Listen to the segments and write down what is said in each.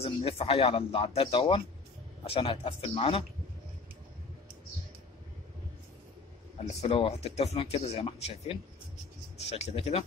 لازم نلف حي على العداد دهون عشان هيتقفل معانا. هنلف له حتة تفلون كده زي ما إحنا شايفين بالشكل ده كده.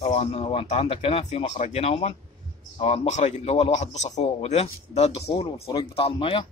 طبعا هو انت عندك هنا في مخرجين اهما هو المخرج اللي هو الواحد بوصه فوق وده ده الدخول والخروج بتاع المية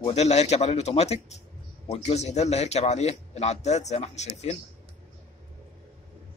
وده اللي هيركب عليه الأوتوماتيك. والجزء ده اللي هيركب عليه العداد زي ما إحنا شايفين.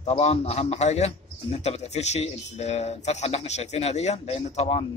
طبعا أهم حاجة إن أنت ما تقفلش الفتحة اللي إحنا شايفينها دي لأن طبعا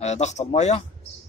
آه، ضغط المية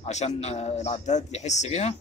عشان آه، العداد يحس بيها.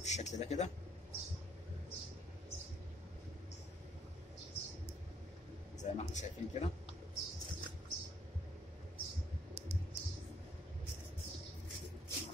بالشكل ده كده. زي ما إحنا شايفين كده.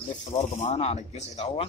هنلف برضه معانا على الجزء ده هو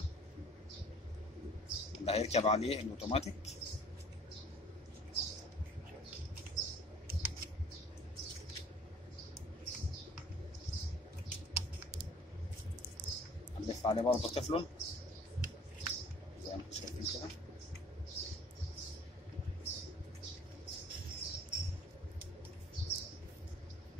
اللي هيركب عليه الأوتوماتيك. هنلف عليه برضه تفلون زي ما إحنا شايفين كده.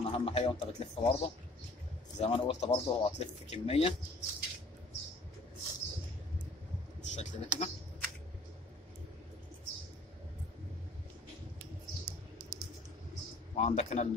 طبعا أهم حاجة وأنت بتلف برضه. زي ما أنا قلت برضه هو هتلف كمية. بالشكل ده كده. وعندك هنا ال-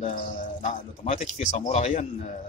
لا، الأوتوماتيك في صاموله اهي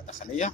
داخلية.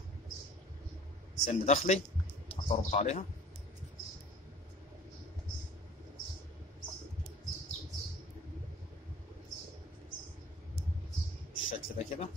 سن داخلي. هتربط عليها. بالشكل ده كده.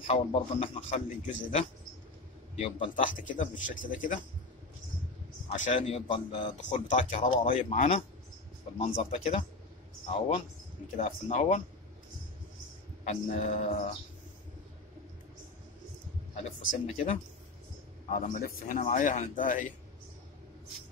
هنحاول برضه إن إحنا نخلي الجزء ده يبقى لتحت كده بالشكل ده كده عشان يبقى الدخول بتاع الكهرباء قريب معانا بالمنظر ده كده. أهون كده قفلناه أهون. هن هلفه سنة كده. على ما الف هنا معايا هنديها إيه؟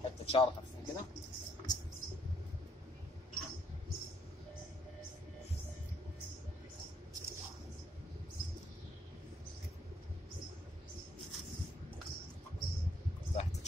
حتة شعر خفيفة كده.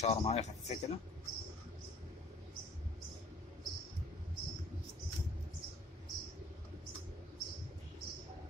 شعر معايا خفيفه كده.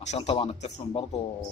عشان طبعا التفلون برضو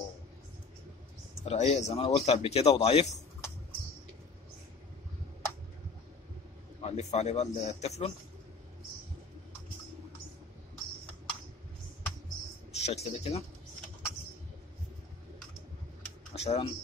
رقيق زي ما أنا قلت قبل كده وضعيف. هنلف عليه بقى التفلون. بالشكل ده كده. عشان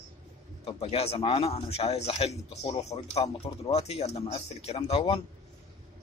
تبقى جاهزة معانا؟ أنا مش عايز أحل الدخول والخروج بتاع الموتور دلوقتي إلا لما أقفل الكلام ده هون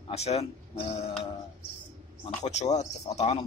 عشان آه ما ناخدش وقت في قطعان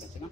ده كده.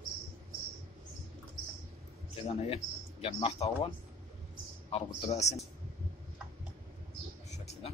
أنا إيه جمعت أهون. هربط بقى سن بالشكل ده.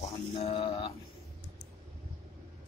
وهن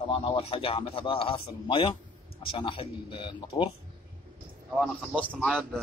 طبعا أول حاجة هعملها بقى هقفل المية عشان أحل الموتور. طبعا أنا خلصت معايا ال-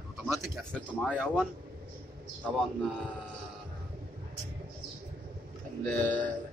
الاوتوماتيك قفلته معايا اهون طبعا آه، ال-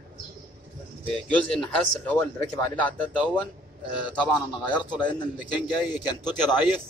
الجزء النحاس اللي هو اللي راكب عليه العداد دهون آه، طبعا أنا غيرته لأن اللي كان جاي كان توتي ضعيف.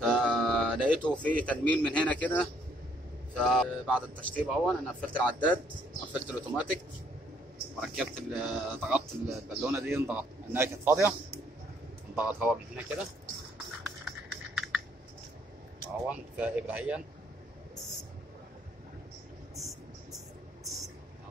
فلقيته فيه تنميل من هنا كده. فبعد التشطيب اهون أنا قفلت العداد قفلت الاوتوماتيك وركبت ضغطت البالونة دي انضغط إنها كانت فاضية. انضغط هوا من هنا كده. اهو فيها ابره اهي اهو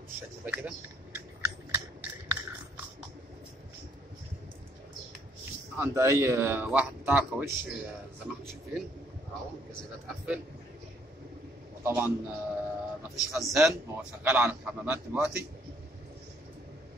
بالشكل ده كده. عند أي واحد بتاع كاوتش زي ما إحنا شايفين أهو الجزء ده اتقفل وطبعا آه، مفيش خزان هو شغال على الحمامات دلوقتي.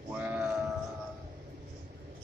و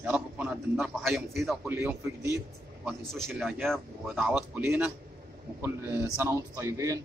يا رب نكون قدمنا لكم حاجة مفيدة وكل يوم في جديد. وما تنسوش الإعجاب ودعواتكم لينا وكل سنة وأنتم طيبين.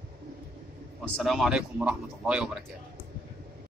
والسلام عليكم ورحمة الله وبركاته.